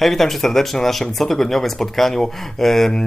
Hej, witam Cię serdecznie na naszym cotygodniowym spotkaniu.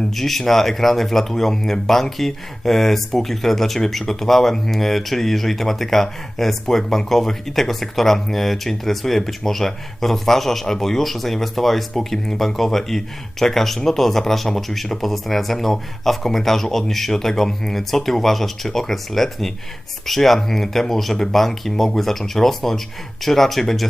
Dziś na ekrany wlatują banki, e, spółki, które dla Ciebie przygotowałem, e, czyli jeżeli tematyka e, spółek bankowych i tego sektora Cię interesuje, być może rozważasz albo już zainwestowałeś w spółki bankowe i czekasz, no to zapraszam oczywiście do pozostania ze mną, a w komentarzu odnieś się do tego, co Ty uważasz, czy okres letni sprzyja temu, żeby banki mogły zacząć rosnąć, czy raczej będzie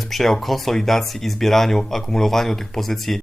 sprzyjał konsolidacji i zbieraniu, akumulowaniu tych pozycji pozycji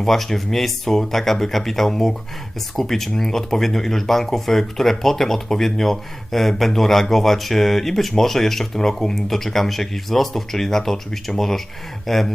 właśnie w miejscu, tak aby kapitał mógł skupić odpowiednią ilość banków, e, które potem odpowiednio e, będą reagować e, i być może jeszcze w tym roku doczekamy się jakichś wzrostów, czyli na to oczywiście możesz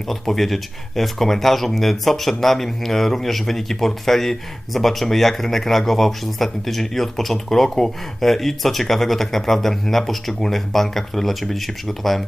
odpowiedzieć w komentarzu. Co przed nami? Również wyniki portfeli. Zobaczymy jak rynek reagował przez ostatni tydzień i od początku roku i co ciekawego tak naprawdę na poszczególnych bankach, które dla Ciebie dzisiaj przygotowałem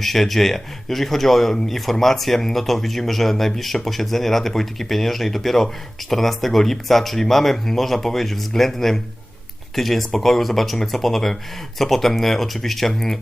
się dzieje. Jeżeli chodzi o informacje, no to widzimy, że najbliższe posiedzenie Rady Polityki Pieniężnej dopiero 14 lipca, czyli mamy, można powiedzieć, względny tydzień spokoju, zobaczymy co ponownie, co potem e, oczywiście mm,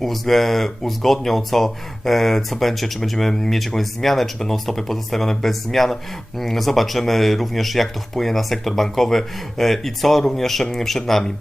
uzgodnią, co, e, co będzie, czy będziemy mieć jakąś zmianę, czy będą stopy pozostawione bez zmian. Mm, zobaczymy również jak to wpłynie na sektor bankowy e, i co również mm, przed nami.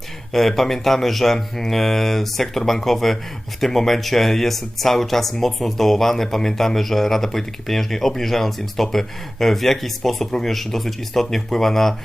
Pamiętamy, że sektor bankowy w tym momencie jest cały czas mocno zdołowany. Pamiętamy, że Rada Polityki Pieniężnej obniżając im stopy w jakiś sposób również dosyć istotnie wpływa na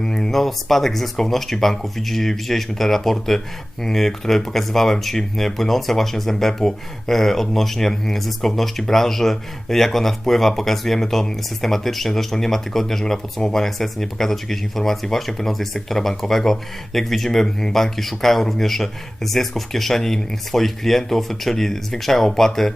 no, spadek zyskowności banków. Widzi, widzieliśmy te raporty, mm, które pokazywałem Ci mm, płynące właśnie z MBP-u e, odnośnie mm, zyskowności branży, jak ona wpływa, pokazujemy to systematycznie, zresztą nie ma tygodnia, żeby na podsumowaniach sesji nie pokazać jakiejś informacji właśnie płynącej z sektora bankowego. Jak widzimy, banki szukają również zysków w kieszeni swoich klientów, czyli zwiększają opłaty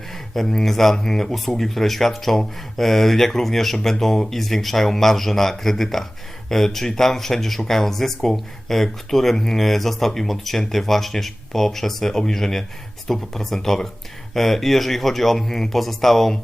za usługi, które świadczą, e, jak również będą i zwiększają marże na kredytach. E, czyli tam wszędzie szukają zysku, e, który został im odcięty właśnie poprzez obniżenie stóp procentowych. E, I jeżeli chodzi o pozostałą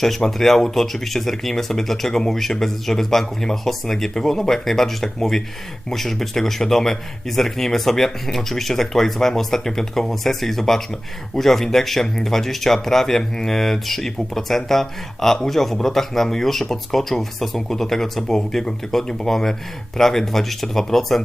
część materiału, to oczywiście zerknijmy sobie, dlaczego mówi się, bez, że bez banków nie ma hossy na GPW, no bo jak najbardziej tak mówi, musisz być tego świadomy i zerknijmy sobie, oczywiście zaktualizowałem ostatnią piątkową sesję i zobaczmy, udział w indeksie 20, prawie 3,5%, a udział w obrotach nam już podskoczył w stosunku do tego, co było w ubiegłym tygodniu, bo mamy prawie 22%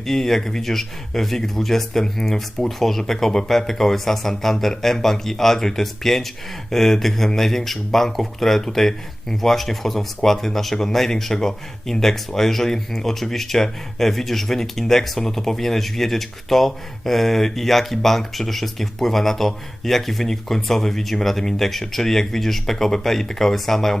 i jak widzisz WIG 20 współtworzy PKO BP, PKO SA, Santander, mBank i Adri, to jest 5 y, tych największych banków, banków, które tutaj właśnie wchodzą w skład naszego największego indeksu. A jeżeli mm, oczywiście e, widzisz wynik indeksu, no to powinieneś wiedzieć, kto e, i jaki bank przede wszystkim wpływa na to, jaki wynik końcowy widzimy na tym indeksie. Czyli jak widzisz, PKO BP i PKO SA mają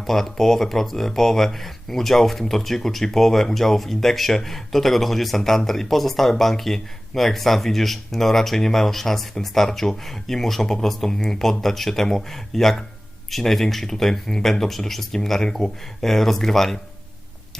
ponad połowę, e, połowę udziału w tym torciku, czyli połowę udziału w indeksie. Do tego dochodzi Santander i pozostałe banki, no jak sam widzisz, no raczej nie mają szans w tym starciu i muszą po prostu mm, poddać się temu, jak ci najwięksi tutaj będą przede wszystkim na rynku e, rozgrywani.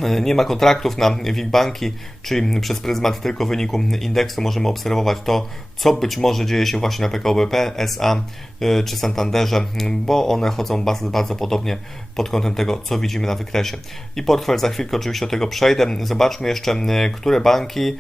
E, nie ma kontraktów na WIG banki, czyli przez pryzmat tylko wyniku indeksu możemy obserwować to, co być może dzieje się właśnie na PKO BP, SA e, czy Santanderze, bo one chodzą bardzo, bardzo podobnie pod kątem tego, co widzimy na wykresie. I portfel za chwilkę oczywiście do tego przejdę. Zobaczmy jeszcze, które banki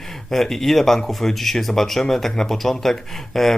i ile banków dzisiaj zobaczymy, tak na początek,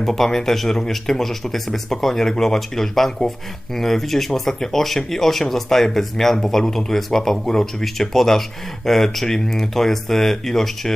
bo pamiętaj, że również Ty możesz tutaj sobie spokojnie regulować ilość banków. Widzieliśmy ostatnio 8 i 8 zostaje bez zmian, bo walutą tu jest łapa w górę oczywiście poda podaż, e, czyli to jest e, ilość e,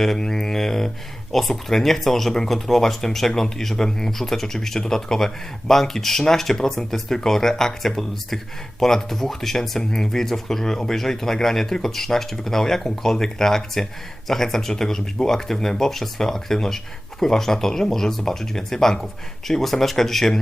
osób, które nie chcą, żebym kontynuować ten przegląd i żeby wrzucać oczywiście dodatkowe banki. 13% to jest tylko reakcja, z tych ponad 2000 widzów, którzy obejrzeli to nagranie, tylko 13 wykonało jakąkolwiek reakcję. Zachęcam Cię do tego, żebyś był aktywny, bo przez swoją aktywność wpływasz na to, że możesz zobaczyć więcej banków. Czyli ósemeczka dzisiaj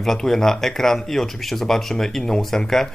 wlatuje na ekran i oczywiście zobaczymy inną ósemkę,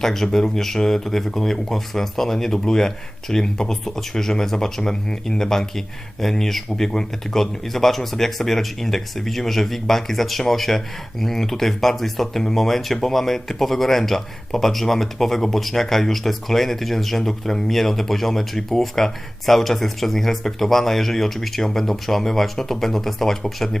tak żeby również tutaj wykonuje ukłon w swoją stronę nie dubluje, czyli po prostu odświeżymy, zobaczymy inne banki e, niż w ubiegłym tygodniu. I zobaczmy sobie, jak sobie radzi indeks. Widzimy, że WIG banki zatrzymał się mm, tutaj w bardzo istotnym momencie, bo mamy typowego ręża. Popatrz, że mamy typowego boczniaka już to jest kolejny tydzień z rzędu, którym mielą te poziomy, czyli połówka cały czas jest przez nich respektowana. Jeżeli oczywiście ją będą przełamywać, no to będą testować poprzedni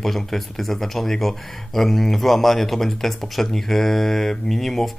poziom, który jest tutaj zaznaczony. Jego wyłamanie to będzie test poprzednich e, minimów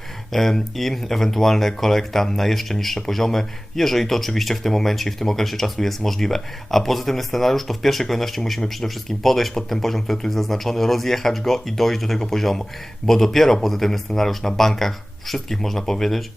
i ewentualne kolekta na jeszcze niższe poziomy jeżeli to oczywiście w tym momencie i w tym okresie czasu jest możliwe. A pozytywny scenariusz to w pierwszej kolejności musimy przede wszystkim podejść pod ten poziom, który tu jest zaznaczony, rozjechać go i dojść do tego poziomu, bo dopiero pozytywny scenariusz na bankach, wszystkich można powiedzieć,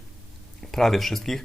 prawie wszystkich,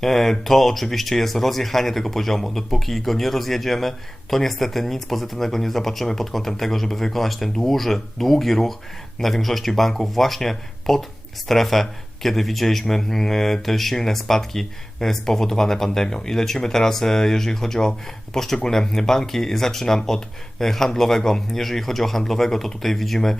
e, to oczywiście jest rozjechanie tego poziomu. Dopóki go nie rozjedziemy, to niestety nic pozytywnego nie zobaczymy pod kątem tego, żeby wykonać ten dłuży, długi ruch na większości banków właśnie pod strefę kiedy widzieliśmy mm, te silne spadki e, spowodowane pandemią. I lecimy teraz, e, jeżeli chodzi o poszczególne banki. Zaczynam od e, handlowego. Jeżeli chodzi o handlowego, to tutaj widzimy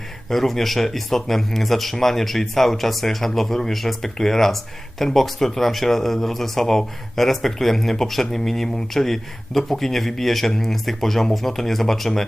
również istotne zatrzymanie, czyli cały czas handlowy również respektuje raz. Ten boks, który tu nam się rozrysował, respektuje poprzednie minimum, czyli dopóki nie wybije się z tych poziomów, no to nie zobaczymy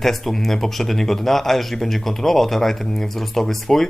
testu poprzedniego dna, a jeżeli będzie kontynuował ten rajd wzrostowy swój,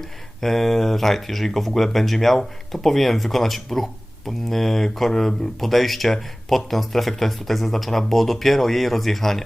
rajd, jeżeli go w ogóle będzie miał, to powinien wykonać ruch y, podejście pod tę strefę, która jest tutaj zaznaczona, bo dopiero jej rozjechanie,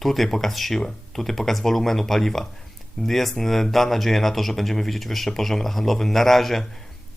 tutaj pokaz siły, tutaj pokaz wolumenu paliwa, jest da nadzieja na to, że będziemy widzieć wyższe poziomy na handlowym. Na razie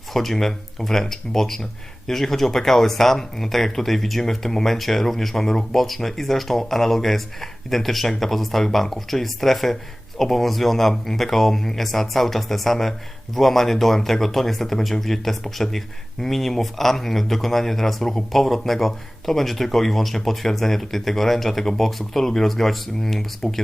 wchodzimy wręcz boczny. Jeżeli chodzi o PKO SA, no tak jak tutaj widzimy, w tym momencie również mamy ruch boczny i zresztą analogia jest identyczna jak dla pozostałych banków, czyli strefy obowiązują na PKO SA cały czas te same. Wyłamanie dołem tego to niestety będziemy widzieć test poprzednich minimów, a dokonanie teraz ruchu powrotnego to będzie tylko i wyłącznie potwierdzenie tutaj tego range'a, tego boksu. Kto lubi rozgrywać mm, spółki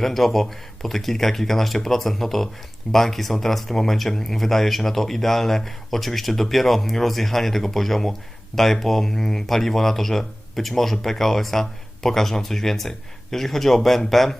range'owo po te kilka, kilkanaście procent, no to banki są teraz w tym momencie, wydaje się na to idealne. Oczywiście dopiero rozjechanie tego poziomu daje mm, paliwo na to, że być może PKO SA pokaże nam coś więcej. Jeżeli chodzi o BNP,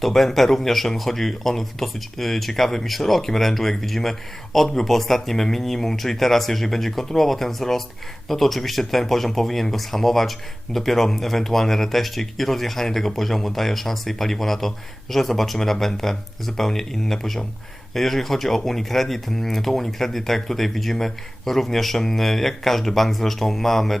to BNP również chodzi on w dosyć y, ciekawym i szerokim range'u, jak widzimy, odbił po ostatnim minimum, czyli teraz, jeżeli będzie kontynuował ten wzrost, no to oczywiście ten poziom powinien go schamować, dopiero ewentualny reteścik i rozjechanie tego poziomu daje szansę i paliwo na to, że zobaczymy na BNP zupełnie inne poziomy. Jeżeli chodzi o Unicredit, mm, to Unicredit, tak jak tutaj widzimy, również mm, jak każdy bank zresztą mamy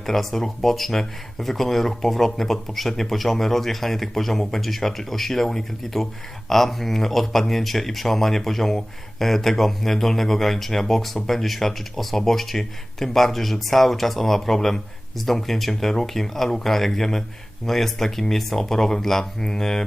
teraz ruch boczny, wykonuje ruch powrotny pod poprzednie poziomy. Rozjechanie tych poziomów będzie świadczyć o sile Unicreditu, a mm, odpadnięcie i przełamanie poziomu e, tego dolnego ograniczenia boksu będzie świadczyć o słabości, tym bardziej, że cały czas on ma problem z domknięciem tej ruki, a luka, jak wiemy, no jest takim miejscem oporowym dla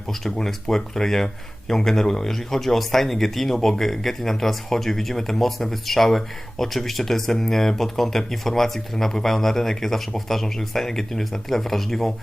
poszczególnych spółek, które je ją generują. Jeżeli chodzi o stajnie Getinu, bo Getin nam teraz wchodzi, widzimy te mocne wystrzały. Oczywiście to jest pod kątem informacji, które napływają na rynek. Ja zawsze powtarzam, że stajnia Getinu jest na tyle wrażliwą,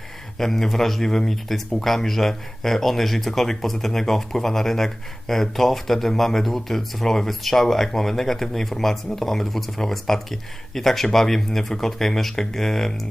wrażliwymi tutaj spółkami, że e, one, jeżeli cokolwiek pozytywnego wpływa na rynek, e, to wtedy mamy dwucyfrowe wystrzały, a jak mamy negatywne informacje, no to mamy dwucyfrowe spadki. I tak się bawi w kotka i myszkę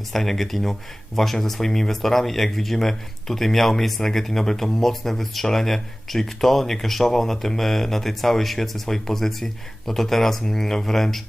stajnia Getinu właśnie ze swoimi inwestorami. Jak widzimy, tutaj miało miejsce na Getinoble to mocne wystrzelenie, czyli kto nie keszował na, tym, e, na tej całej świecy swoich pozycji, no to teraz mm, wręcz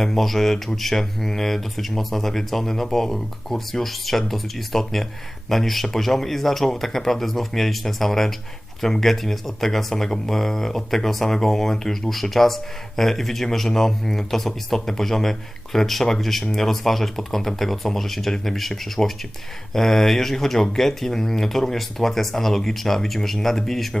może czuć się mm, dosyć mocno zawiedzony, no bo kurs już zszedł dosyć istotnie na niższe poziomy i zaczął tak naprawdę znów mielić ten sam ręcz, którym Getin jest od tego samego, e, od tego samego momentu już dłuższy czas e, i widzimy, że no, to są istotne poziomy, które trzeba gdzieś rozważać pod kątem tego, co może się dziać w najbliższej przyszłości. E, jeżeli chodzi o Getin, to również sytuacja jest analogiczna. Widzimy, że nadbiliśmy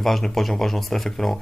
ważny poziom, ważną strefę, którą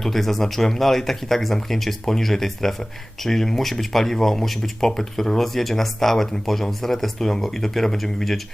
tutaj zaznaczyłem, no ale i tak i tak zamknięcie jest poniżej tej strefy, czyli musi być paliwo, musi być popyt, który rozjedzie na stałe ten poziom, zretestują go i dopiero będziemy widzieć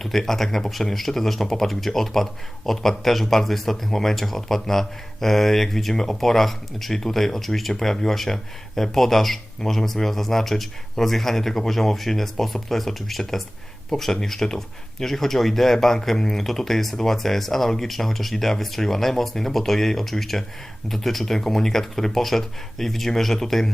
tutaj atak na poprzednie szczyty. Zresztą popatrz, gdzie odpadł. Odpadł też w bardzo istotnych momentach odpadł na, e, jak widzimy, oporach, czyli tutaj oczywiście pojawiła się e, podaż, możemy sobie ją zaznaczyć. Rozjechanie tego poziomu w silny sposób to jest oczywiście test poprzednich szczytów. Jeżeli chodzi o ideę bank, to tutaj sytuacja jest analogiczna, chociaż idea wystrzeliła najmocniej, no bo to jej oczywiście dotyczył ten komunikat, który poszedł i widzimy, że tutaj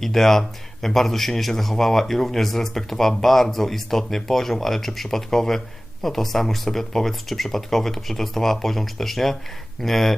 idea bardzo silnie się zachowała i również zrespektowała bardzo istotny poziom, ale czy przypadkowy, no to sam już sobie odpowiedz, czy przypadkowy to przetestowała poziom, czy też nie.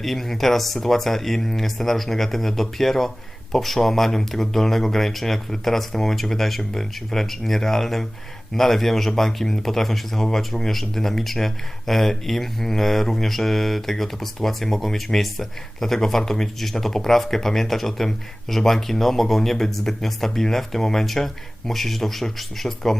I teraz sytuacja i scenariusz negatywny dopiero po przełamaniu tego dolnego ograniczenia, które teraz w tym momencie wydaje się być wręcz nierealnym, no ale wiemy, że banki potrafią się zachowywać również dynamicznie e, i e, również e, tego typu sytuacje mogą mieć miejsce. Dlatego warto mieć gdzieś na to poprawkę, pamiętać o tym, że banki no, mogą nie być zbytnio stabilne w tym momencie, musi się to wszystko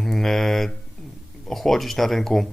ochłodzić na rynku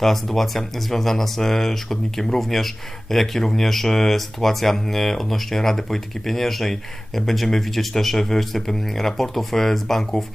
ta sytuacja związana z e, szkodnikiem również, jak i również e, sytuacja e, odnośnie Rady Polityki Pieniężnej. Będziemy widzieć też wysyp raportów z banków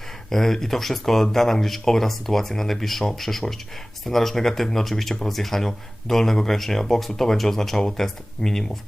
i to wszystko da nam gdzieś obraz sytuacji na najbliższą przyszłość. Scenariusz negatywny oczywiście po rozjechaniu dolnego ograniczenia boksu to będzie oznaczało test minimów.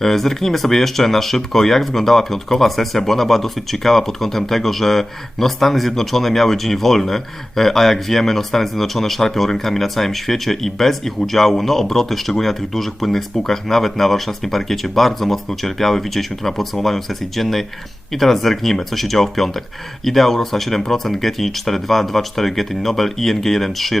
E, zerknijmy sobie jeszcze na szybko, jak wyglądała piątkowa sesja, bo ona była dosyć ciekawa pod kątem tego, że no Stany Zjednoczone miały dzień wolny, e, a jak wiemy, no Stany Zjednoczone szarpią rynkami na całym świecie i bez ich udziału, no obroty, szczególnie na tych dużych, płynnych spółkach, nawet na warszawskim parkiecie, bardzo mocno ucierpiały. Widzieliśmy to na podsumowaniu sesji dziennej. I teraz zerknijmy, co się działo w piątek. Idea urosła 7%, Getin 4,2, 2,4 Getin Nobel, ING 1,3,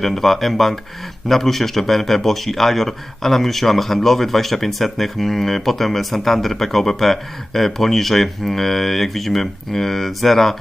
1,2 mBank, na plusie jeszcze BNP, Bosch i Alior, a na minusie mamy handlowy 25 setnych, mm, potem Santander, PKOBP e, poniżej, e, jak widzimy, e, zera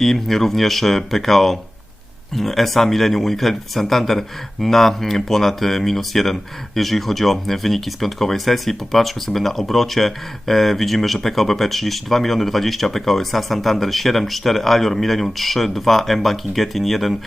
i również PKO SA Millennium Unicredit Santander na ponad minus 1, jeżeli chodzi o wyniki z piątkowej sesji. Popatrzmy sobie na obrocie. widzimy, że PKOBP 32 miliony 20, PKO SA Santander 7, 4, Alior Millennium 3, 2, mBank i Getin 1,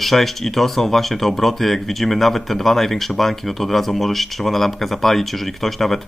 6 i to są właśnie te obroty. Jak widzimy, nawet te dwa największe banki, no to od razu może się czerwona lampka zapalić, jeżeli ktoś nawet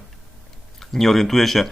nie orientuje się,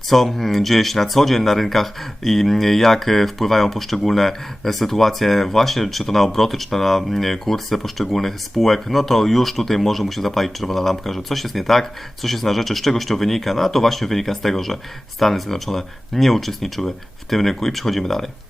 co dzieje się na co dzień na rynkach i jak wpływają poszczególne sytuacje, właśnie czy to na obroty, czy to na kursy poszczególnych spółek, no to już tutaj może mu się zapalić czerwona lampka, że coś jest nie tak, coś jest na rzeczy, z czegoś to wynika, no a to właśnie wynika z tego, że Stany Zjednoczone nie uczestniczyły w tym rynku i przechodzimy dalej.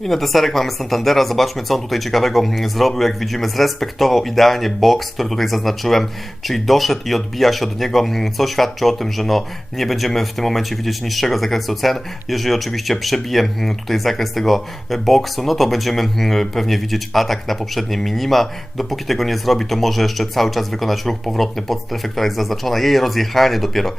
I na deserek mamy Santandera. Zobaczmy, co on tutaj ciekawego zrobił. Jak widzimy, zrespektował idealnie box, który tutaj zaznaczyłem, czyli doszedł i odbija się od niego, co świadczy o tym, że no, nie będziemy w tym momencie widzieć niższego zakresu cen. Jeżeli oczywiście przebije tutaj zakres tego boxu, no to będziemy pewnie widzieć atak na poprzednie minima. Dopóki tego nie zrobi, to może jeszcze cały czas wykonać ruch powrotny pod strefę, która jest zaznaczona. Jej rozjechanie dopiero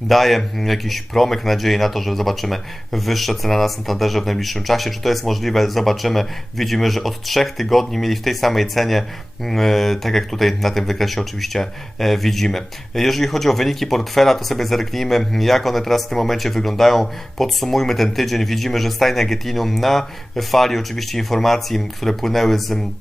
daje jakiś promyk nadziei na to, że zobaczymy wyższe cena na Santanderze w najbliższym czasie. Czy to jest możliwe? Możliwe. Zobaczymy. Widzimy, że od trzech tygodni mieli w tej samej cenie, mm, e, tak jak tutaj na tym wykresie oczywiście e, widzimy. Jeżeli chodzi o wyniki portfela, to sobie zerknijmy, jak one teraz w tym momencie wyglądają. Podsumujmy ten tydzień. Widzimy, że Stajnia Getinu na fali oczywiście informacji, które płynęły z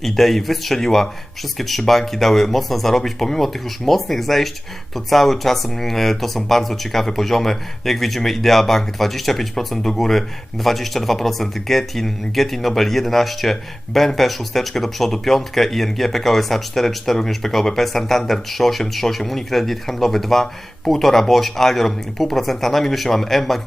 idei wystrzeliła, wszystkie trzy banki dały mocno zarobić, pomimo tych już mocnych zejść, to cały czas mm, to są bardzo ciekawe poziomy. Jak widzimy Idea Bank 25% do góry, 22% Getin, Getin Nobel 11, BNP 6 do przodu, 5, ING, PKO SA 4,4, również PKO BP, Santander 3,8, 3,8, Unicredit handlowy 2, 1,5 Boś, Alior 0,5%, na minusie mamy mBank,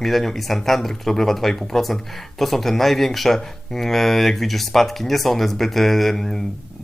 Millennium i Santander, który obrywa 2,5%. To są te największe, mm, jak widzisz, spadki, nie są one zbyt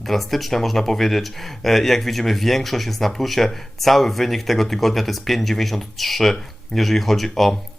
drastyczne, można powiedzieć. E, jak widzimy, większość jest na plusie. Cały wynik tego tygodnia to jest 5,93, jeżeli chodzi o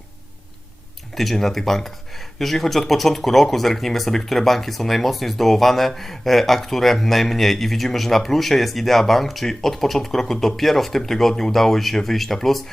tydzień na tych bankach. Jeżeli chodzi od początku roku, zerknijmy sobie, które banki są najmocniej zdołowane, e, a które najmniej. I widzimy, że na plusie jest Idea Bank, czyli od początku roku dopiero w tym tygodniu udało się wyjść na plus.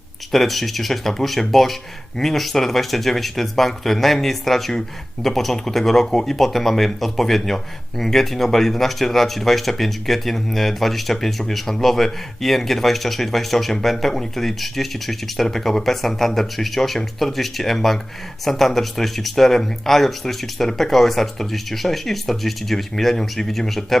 4,36 na plusie, Boś minus 4,29 i to jest bank, który najmniej stracił do początku tego roku i potem mamy odpowiednio Getty Nobel 11 traci, 25 Getin 25 również handlowy, ING 26, 28 BNP, Unicredit 30, 34 PKBP, Santander 38, 40 mBank, Santander 44, AJO 44, PKO SA 46 i 49 Millennium, czyli widzimy, że te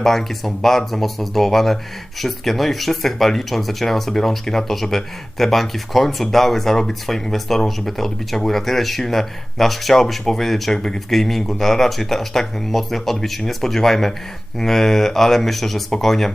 banki są bardzo mocno zdołowane. Wszystkie, no i wszyscy chyba liczą, zacierają sobie rączki na to, żeby te banki w końcu końcu dały zarobić swoim inwestorom, żeby te odbicia były na tyle silne, aż chciałoby się powiedzieć, że jakby w gamingu, no ale raczej aż tak mocnych odbić się nie spodziewajmy, e, ale myślę, że spokojnie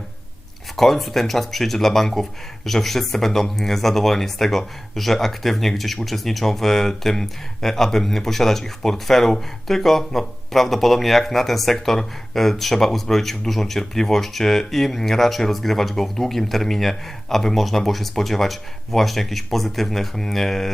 w końcu ten czas przyjdzie dla banków, że wszyscy będą zadowoleni z tego, że aktywnie gdzieś uczestniczą w tym, e, aby posiadać ich w portfelu, tylko no, prawdopodobnie jak na ten sektor e, trzeba uzbroić w dużą cierpliwość e, i raczej rozgrywać go w długim terminie, aby można było się spodziewać właśnie jakichś pozytywnych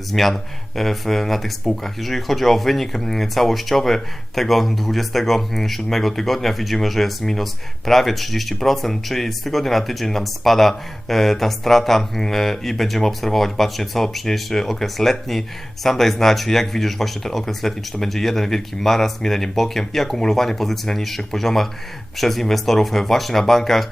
zmian w, na tych spółkach. Jeżeli chodzi o wynik całościowy tego 27 tygodnia, widzimy, że jest minus prawie 30%, czyli z tygodnia na tydzień nam spada e, ta strata e, i będziemy obserwować bacznie, co przyniesie okres letni. Sam daj znać, jak widzisz właśnie ten okres letni, czy to będzie jeden wielki maraz, mielenie bokiem i akumulowanie pozycji na niższych poziomach przez inwestorów właśnie na bankach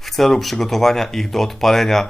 w celu przygotowania ich do odpalenia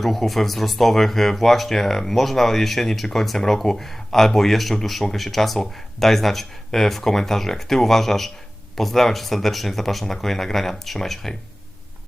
ruchów wzrostowych właśnie może na jesieni czy końcem roku, albo jeszcze w dłuższym okresie czasu. Daj znać e, w komentarzu, jak Ty uważasz. Pozdrawiam Cię serdecznie, zapraszam na kolejne nagrania. Trzymaj się, hej.